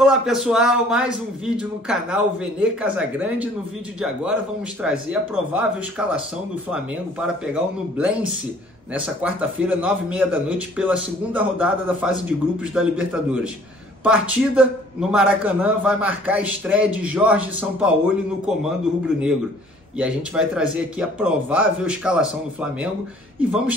Olá pessoal, mais um vídeo no canal Vene Casagrande. No vídeo de agora vamos trazer a provável escalação do Flamengo para pegar o Nublense nessa quarta-feira, nove e meia da noite, pela segunda rodada da fase de grupos da Libertadores. Partida no Maracanã vai marcar a estreia de Jorge Sampaoli no comando rubro-negro. E a gente vai trazer aqui a provável escalação do Flamengo e vamos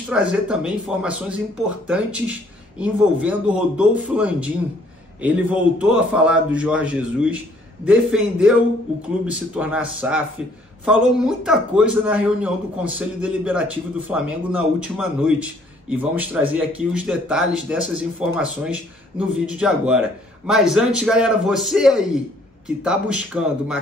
trazer também informações importantes envolvendo Rodolfo Landim, ele voltou a falar do Jorge Jesus, defendeu o clube se tornar SAF, falou muita coisa na reunião do Conselho Deliberativo do Flamengo na última noite. E vamos trazer aqui os detalhes dessas informações no vídeo de agora. Mas antes, galera, você aí que está buscando uma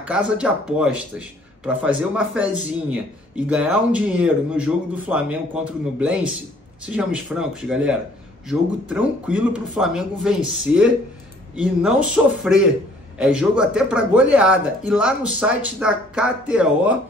casa de apostas para fazer uma fezinha e ganhar um dinheiro no jogo do Flamengo contra o Nublense, sejamos francos, galera, jogo tranquilo para o Flamengo vencer e não sofrer. É jogo até para goleada. E lá no site da KTO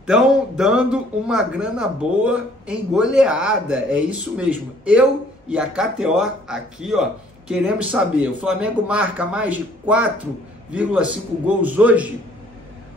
estão dando uma grana boa em goleada. É isso mesmo. Eu e a KTO aqui, ó, queremos saber. O Flamengo marca mais de 4,5 gols hoje?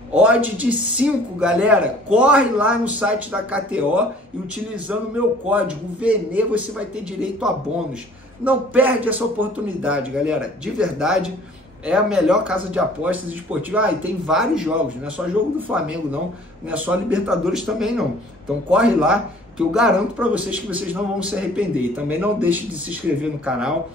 Odd de 5, galera. Corre lá no site da KTO e utilizando o meu código VENE você vai ter direito a bônus. Não perde essa oportunidade, galera. De verdade, é a melhor casa de apostas esportiva. Ah, e tem vários jogos, não é só jogo do Flamengo, não. Não é só Libertadores também, não. Então corre lá, que eu garanto para vocês que vocês não vão se arrepender. E também não deixe de se inscrever no canal,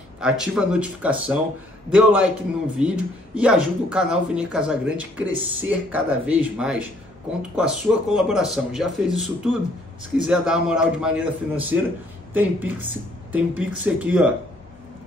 ativa a notificação, dê o like no vídeo e ajuda o canal Vini Casagrande crescer cada vez mais. Conto com a sua colaboração. Já fez isso tudo? Se quiser dar uma moral de maneira financeira, tem Pix tem um Pix aqui, ó,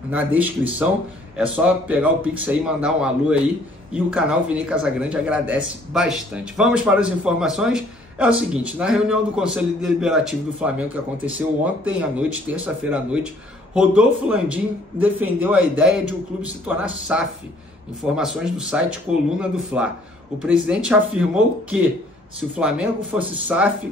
na descrição. É só pegar o Pix aí, mandar um alô aí e o canal Vini Casagrande agradece bastante. Vamos para as informações. É o seguinte, na reunião do Conselho Deliberativo do Flamengo que aconteceu ontem à noite, terça-feira à noite, Rodolfo Landim defendeu a ideia de o clube se tornar SAF. Informações do site Coluna do Fla. O presidente afirmou que se o Flamengo fosse SAF,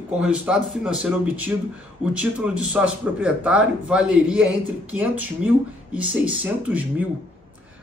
com o resultado financeiro obtido, o título de sócio proprietário valeria entre 500 mil e 600 mil.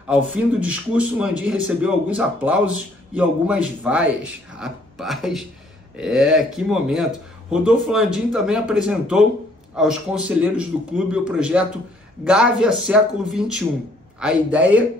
Ao fim do discurso, Landim recebeu alguns aplausos e algumas vaias. Rapaz, é, que momento. Rodolfo Landim também apresentou aos conselheiros do clube o projeto Gávea Século XXI. A ideia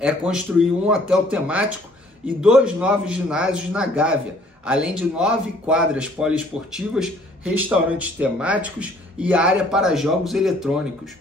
é construir um hotel temático e dois novos ginásios na Gávea, além de nove quadras poliesportivas, restaurantes temáticos e área para jogos eletrônicos.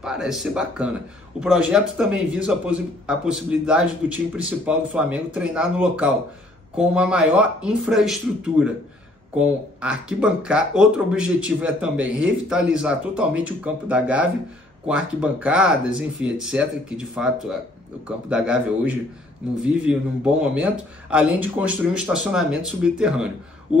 Parece ser bacana. O projeto também visa a, poss a possibilidade do time principal do Flamengo treinar no local, com uma maior infraestrutura, com arquibancada. Outro objetivo é também revitalizar totalmente o campo da Gávea, com arquibancadas, enfim, etc., que de fato o campo da Gávea hoje não vive num bom momento, além de construir um estacionamento subterrâneo. O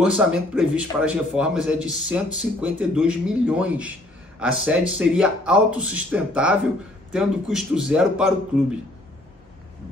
orçamento previsto para as reformas é de 152 milhões. A sede seria autossustentável, tendo custo zero para o clube.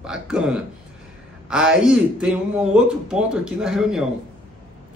Bacana. Aí tem um outro ponto aqui na reunião.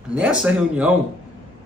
Nessa reunião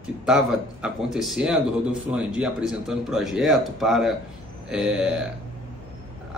que estava acontecendo, Rodolfo Landim apresentando o projeto para, é,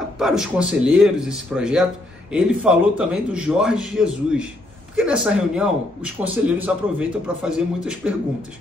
para os conselheiros, esse projeto, ele falou também do Jorge Jesus. Porque nessa reunião os conselheiros aproveitam para fazer muitas perguntas.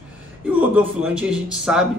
E o Rodolfo Lange, a gente sabe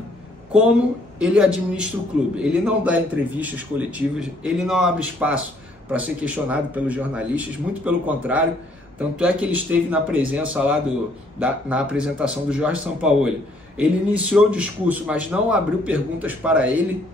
como ele administra o clube. Ele não dá entrevistas coletivas, ele não abre espaço para ser questionado pelos jornalistas, muito pelo contrário. Tanto é que ele esteve na presença lá do, da, na apresentação do Jorge Sampaoli. Ele iniciou o discurso, mas não abriu perguntas para ele.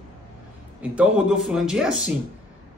Então o Rodolfo Lange é assim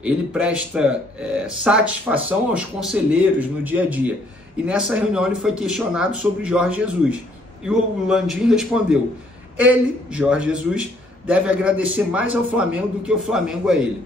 ele presta é, satisfação aos conselheiros no dia a dia. E nessa reunião ele foi questionado sobre Jorge Jesus. E o Landim respondeu: ele, Jorge Jesus, deve agradecer mais ao Flamengo do que o Flamengo a ele.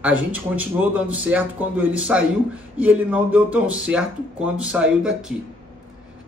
A gente continuou dando certo quando ele saiu e ele não deu tão certo quando saiu daqui.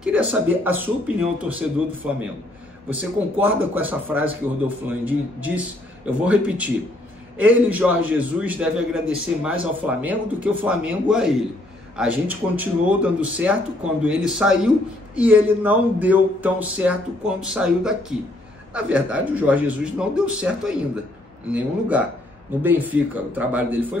Queria saber a sua opinião, torcedor do Flamengo. Você concorda com essa frase que o Rodolfo Landim disse? Eu vou repetir. Ele, Jorge Jesus, deve agradecer mais ao Flamengo do que o Flamengo a ele. A gente continuou dando certo quando ele saiu e ele não deu tão certo quando saiu daqui. Na verdade, o Jorge Jesus não deu certo ainda, em nenhum lugar. No Benfica, o trabalho dele foi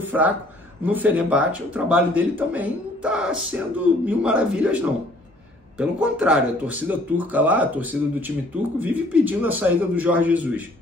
fraco, no Fenerbahçe, o trabalho dele também não está sendo mil maravilhas, não. Pelo contrário, a torcida turca lá, a torcida do time turco, vive pedindo a saída do Jorge Jesus.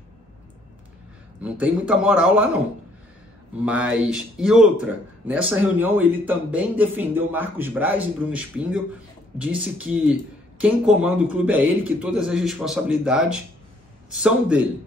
Não tem muita moral lá, não. Mas, e outra, nessa reunião ele também defendeu Marcos Braz e Bruno Spindel, disse que quem comanda o clube é ele, que todas as responsabilidades são dele.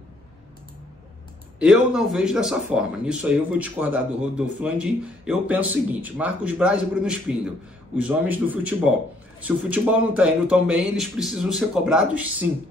Eu não vejo dessa forma. Nisso aí eu vou discordar do Rodolfo Landim. Eu penso o seguinte: Marcos Braz e Bruno Spindel, os homens do futebol. Se o futebol não está indo tão bem, eles precisam ser cobrados sim.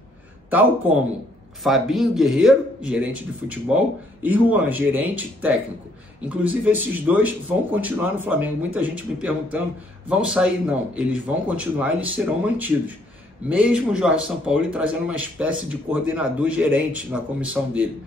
Tal como Fabinho Guerreiro, gerente de futebol, e Juan, gerente técnico. Inclusive, esses dois vão continuar no Flamengo. Muita gente me perguntando: vão sair? Não, eles vão continuar, eles serão mantidos. Mesmo o Jorge Sampaoli trazendo uma espécie de coordenador gerente na comissão dele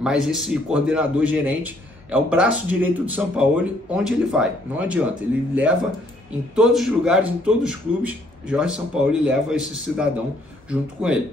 mas esse coordenador gerente é o braço direito do São Paulo, onde ele vai. Não adianta, ele leva em todos os lugares, em todos os clubes, Jorge São Paulo leva esse cidadão junto com ele.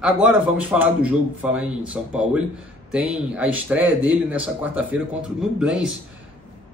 Agora vamos falar do jogo, falar em São Paulo. Tem a estreia dele nessa quarta-feira contra o Nublense.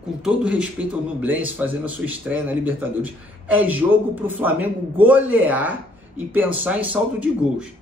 Com todo respeito ao Nublense, fazendo a sua estreia na Libertadores. É jogo para o Flamengo golear e pensar em saldo de gols.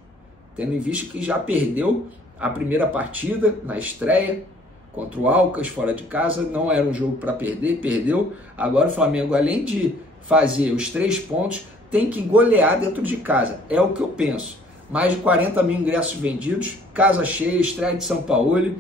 Tendo em vista que já perdeu a primeira partida na estreia contra o Alcas fora de casa não era um jogo para perder, perdeu. Agora o Flamengo, além de fazer os três pontos, tem que golear dentro de casa. É o que eu penso. Mais de 40 mil ingressos vendidos, casa cheia, estreia de São Paulo.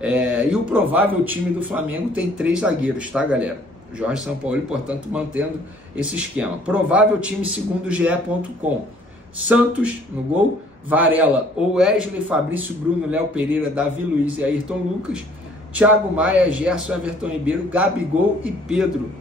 É, e o provável time do Flamengo tem três zagueiros, tá, galera? Jorge São Paulo, portanto, mantendo esse esquema. Provável time segundo GE.com. Santos no gol, Varela ou Wesley, Fabrício Bruno, Léo Pereira, Davi Luiz e Ayrton Lucas, Thiago Maia, Gerson, Everton Ribeiro, Gabigol e Pedro,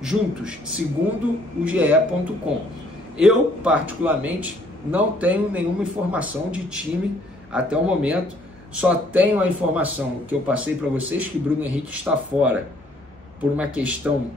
juntos, segundo o GE.com. Eu, particularmente, não tenho nenhuma informação de time até o momento, só tenho a informação que eu passei para vocês que Bruno Henrique está fora por uma questão.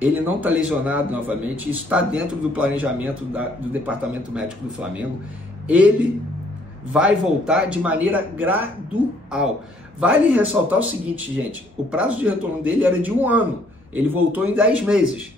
Ele não está lesionado novamente, isso está dentro do planejamento da, do Departamento Médico do Flamengo. Ele vai voltar de maneira gradual. Vale ressaltar o seguinte, gente: o prazo de retorno dele era de um ano, ele voltou em 10 meses.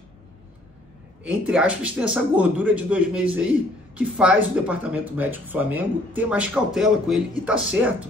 Entre aspas, tem essa gordura de dois meses aí que faz o departamento médico do Flamengo ter mais cautela com ele. E tá certo.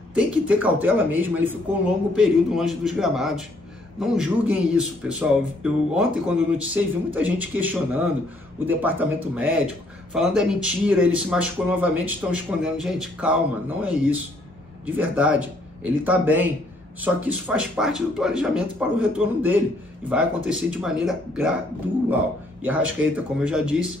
Tem que ter cautela mesmo. Ele ficou um longo período longe dos gramados. Não julguem isso, pessoal. Eu, ontem, quando eu noticiei, vi muita gente questionando o departamento médico falando é mentira, ele se machucou novamente, estão escondendo. Gente, calma, não é isso. De verdade, ele está bem. Só que isso faz parte do planejamento para o retorno dele e vai acontecer de maneira gradual. E a Rascaeta, como eu já disse,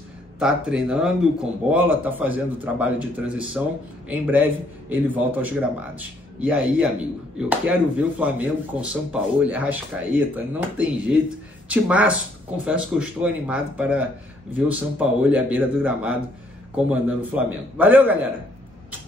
está treinando com bola, está fazendo o trabalho de transição. Em breve ele volta aos gramados. E aí, amigo, eu quero ver o Flamengo com São Paulo, Arrascaeta, não tem jeito. Timaço, confesso que eu estou animado para ver o São Paulo à beira do gramado comandando o Flamengo. Valeu, galera!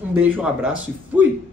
Um beijo, um abraço e fui!